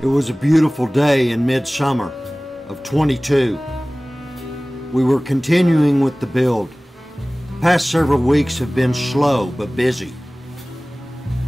It was a beautiful day in midsummer of 22. We were continuing with the build. Past several weeks have been slow but busy.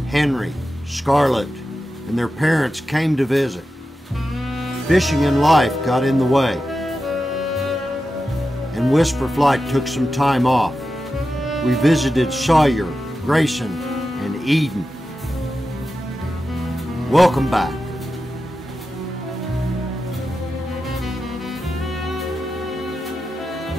Henry, Scarlett, and their parents came to visit. Fishing and life got in the way. And Whisper Flyte took some time off. We visited Sawyer, Grayson, and Eden. Welcome back.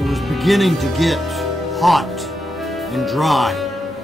It was beginning to get hot and dry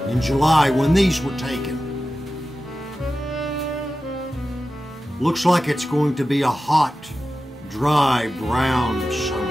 in July when these were taken. Looks like it's going to be a hot, dry, brown summer.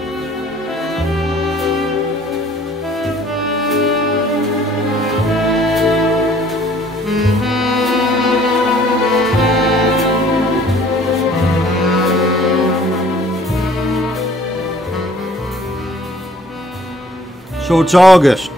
So it's August.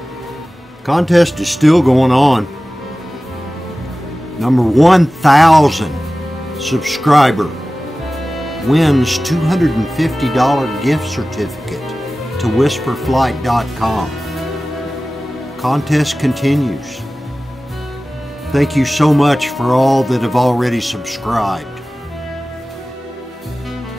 Contest is still going on. Number 1000 subscriber wins $250 gift certificate to whisperflyte.com. Contest continues. Thank you so much for all that have already subscribed.